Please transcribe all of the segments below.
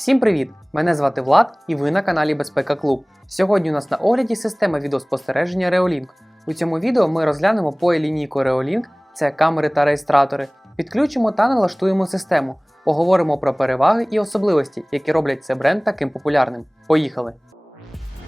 Всім привіт! Мене звати Влад і ви на каналі Безпека Клуб. Сьогодні у нас на огляді система відеоспостереження Reolink. У цьому відео ми розглянемо POE лінійку Reolink, це камери та реєстратори, підключимо та налаштуємо систему, поговоримо про переваги і особливості, які роблять цей бренд таким популярним. Поїхали!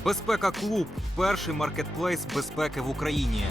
Безпека Клуб перший маркетплейс безпеки в Україні.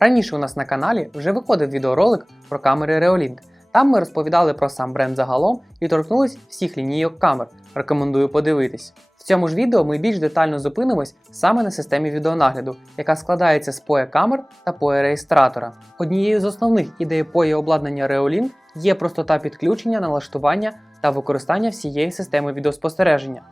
Раніше у нас на каналі вже виходив відеоролик про камери Reolink. Там ми розповідали про сам бренд загалом і торкнулись всіх лінійок камер. Рекомендую подивитись. В цьому ж відео ми більш детально зупинимось саме на системі відеонагляду, яка складається з POE камер та POE реєстратора. Однією з основних ідей POE обладнання Reolink є простота підключення, налаштування та використання всієї системи відеоспостереження.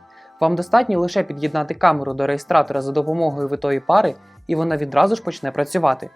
Вам достатньо лише під'єднати камеру до реєстратора за допомогою витої пари, і вона відразу ж почне працювати.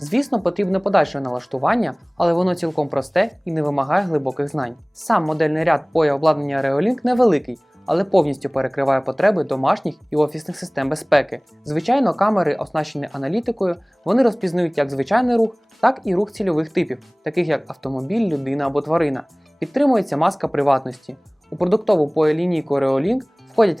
Звісно, потрібне подальше налаштування, але воно цілком просте і не вимагає глибоких знань. Сам модельний ряд POE обладнання Reolink невеликий, але повністю перекриває потреби домашніх і офісних систем безпеки. Звичайно, камери, оснащені аналітикою, вони розпізнають як звичайний рух, так і рух цільових типів, таких як автомобіль, людина або тварина. Підтримується маска приватності. У продуктову POE лінійку Reolink входять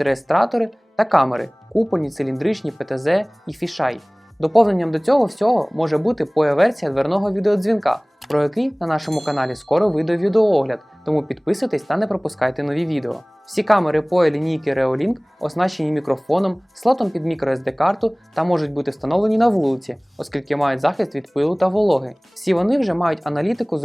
реєстратори та камери, купольні, циліндричні, ПТЗ і фішай. Доповненням до цього всього може бути POE-версія дверного відеодзвінка, про який на нашому каналі скоро вийде відеоогляд, тому підписуйтесь та не пропускайте нові відео. Всі камери POE лінійки Reolink оснащені мікрофоном, слотом під microSD карту та можуть бути встановлені на вулиці, оскільки мають захист від пилу та вологи. Всі вони вже мають аналітику з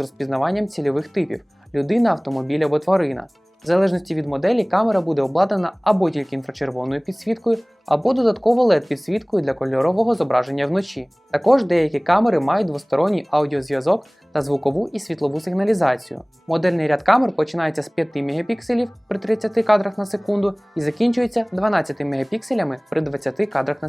розпізнаванням цільових типів людина, автомобіль або тварина. В залежності від моделі камера буде обладнана або тільки інфрачервоною підсвіткою, або додатково led підсвіткою для кольорового зображення вночі. Також деякі камери мають двосторонній аудіозв'язок та звукову і світлову сигналізацію. Модельний ряд камер починається з 5 мегапікселів при 30 кадрах на секунду і закінчується 12 мегапікселями при 20 кадрах на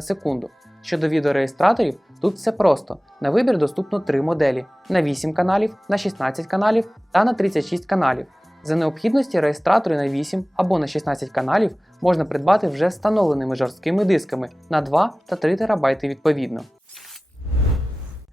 секунду. Щодо відеореєстраторів, тут все просто. На вибір доступно 3 моделі: на 8 каналів, на 16 каналів та на 36 каналів. За необхідності реєстратори на 8 або на 16 каналів можна придбати вже встановленими жорсткими дисками на 2 та 3 ТБ відповідно.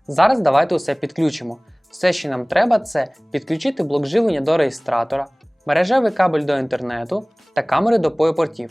Зараз давайте усе підключимо. Все, що нам треба, це підключити блок живлення до реєстратора, мережевий кабель до інтернету та камери до POE-портів.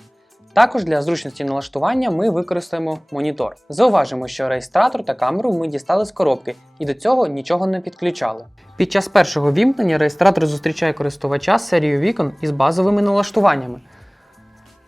Також для зручності налаштування ми використаємо монітор. Зауважимо, що реєстратор та камеру ми дістали з коробки і до цього нічого не підключали. Під час першого вімкнення реєстратор зустрічає користувача з серією вікон із базовими налаштуваннями.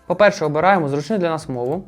По-перше, обираємо зручну для нас мову.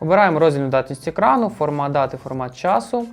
Обираємо роздільну датність екрану, формат дати, формат часу.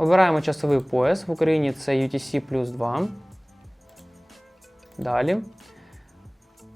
Обираємо часовий пояс. В Україні це UTC плюс 2. Далі.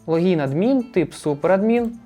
Логін адмін, тип суперадмін.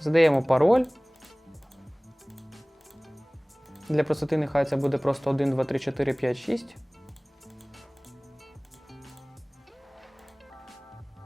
Задаємо пароль. Для простоти нехай це буде просто 1, 2, 3, 4, 5, 6.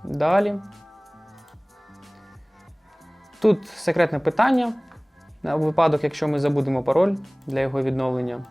Далі. Тут секретне питання. На випадок, якщо ми забудемо пароль для його відновлення.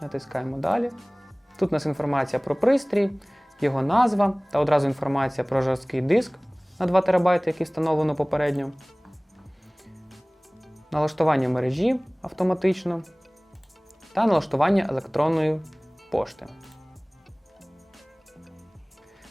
Натискаємо далі. Тут у нас інформація про пристрій, його назва та одразу інформація про жорсткий диск на 2 ТБ, який встановлено попередньо. Налаштування мережі автоматично та налаштування електронної пошти.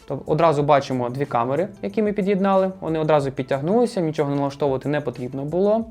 Тобто одразу бачимо дві камери, які ми під'єднали. Вони одразу підтягнулися, нічого налаштовувати не потрібно було.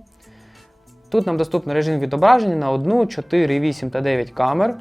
Тут нам доступний режим відображення на 1, 4, 8 та 9 камер.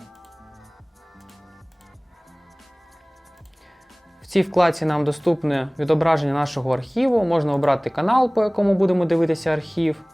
В цій вкладці нам доступне відображення нашого архіву. Можна обрати канал, по якому будемо дивитися архів.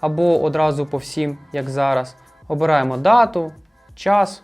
Або одразу по всім, як зараз. Обираємо дату, час.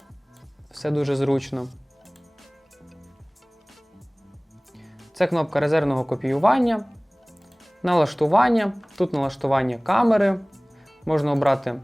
Все дуже зручно. Це кнопка резервного копіювання, налаштування. Тут налаштування камери. Можна обрати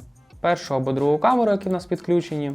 першу або другу камеру, які в нас підключені.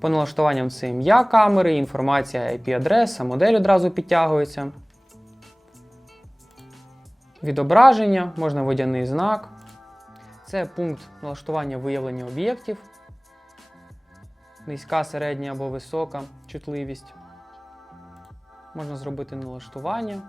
По налаштуванням це ім'я камери, інформація IP-адреса, модель одразу підтягується. Відображення, можна водяний знак. Це пункт налаштування виявлення об'єктів. Низька, середня або висока чутливість. Можна зробити налаштування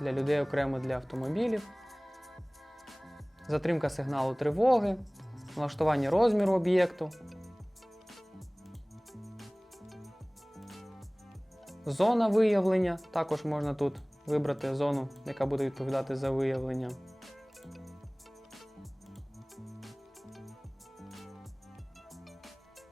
для людей окремо для автомобілів. затримка сигналу тривоги, налаштування розміру об'єкту, зона виявлення. Також можна тут вибрати зону, яка буде відповідати за виявлення.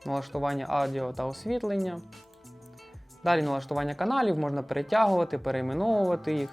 Налаштування аудіо та освітлення. Далі налаштування каналів можна перетягувати, перейменовувати їх.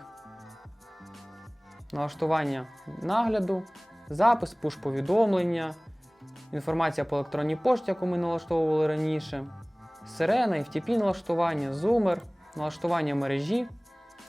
Налаштування нагляду, запис, пуш-повідомлення, інформація по електронній пошті, яку ми налаштовували раніше, сирена, FTP налаштування, зумер, налаштування мережі.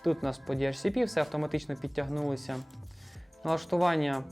Тут у нас по DHCP все автоматично підтягнулося. Налаштування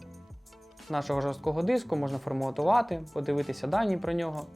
нашого жорсткого диску можна форматувати, подивитися дані про нього.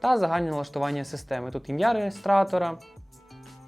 Та загальне налаштування системи. Тут ім'я реєстратора.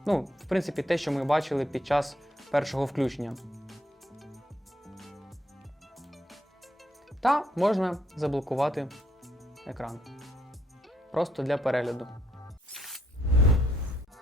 Ну, в принципі, те, що ми бачили під час першого включення. Та можна заблокувати екран. Просто для перегляду.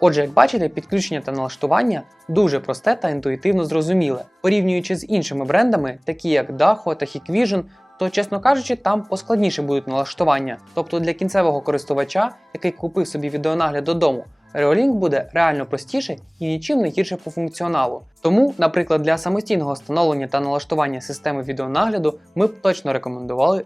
Отже, як бачите, підключення та налаштування дуже просте та інтуїтивно зрозуміле. Порівнюючи з іншими брендами, такі як Daho та Hikvision, то, чесно кажучи, там поскладніше будуть налаштування. Тобто для кінцевого користувача, який купив собі відеонагляд додому, Reolink буде реально простіше і нічим не гірше по функціоналу. Тому, наприклад, для самостійного встановлення та налаштування системи відеонагляду ми б точно рекомендували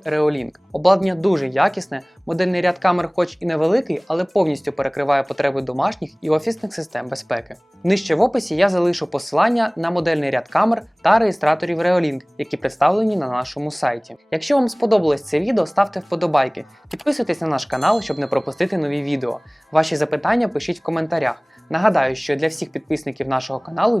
Reolink. Обладнання дуже якісне, модельний ряд камер, хоч і невеликий, але повністю перекриває потреби домашніх і офісних систем безпеки. Нижче в описі я залишу посилання на модельний ряд камер та реєстраторів Reolink, які представлені на нашому сайті. Якщо вам сподобалось це відео, ставте вподобайки, підписуйтесь на наш канал, щоб не пропустити нові відео. Ваші запитання пишіть в коментарях. Нагадаю, що для всіх підписників нашого каналу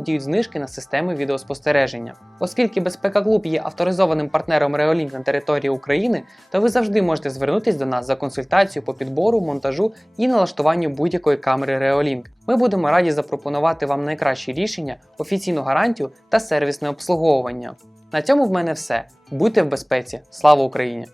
діють знижки на системи відеоспостереження. Оскільки Безпека Клуб є авторизованим партнером Reolink на території України, то ви завжди можете звернутися до нас за консультацією по підбору, монтажу і налаштуванню будь-якої камери Reolink. Ми будемо раді запропонувати вам найкращі рішення, офіційну гарантію та сервісне обслуговування. На цьому в мене все. Будьте в безпеці. Слава Україні!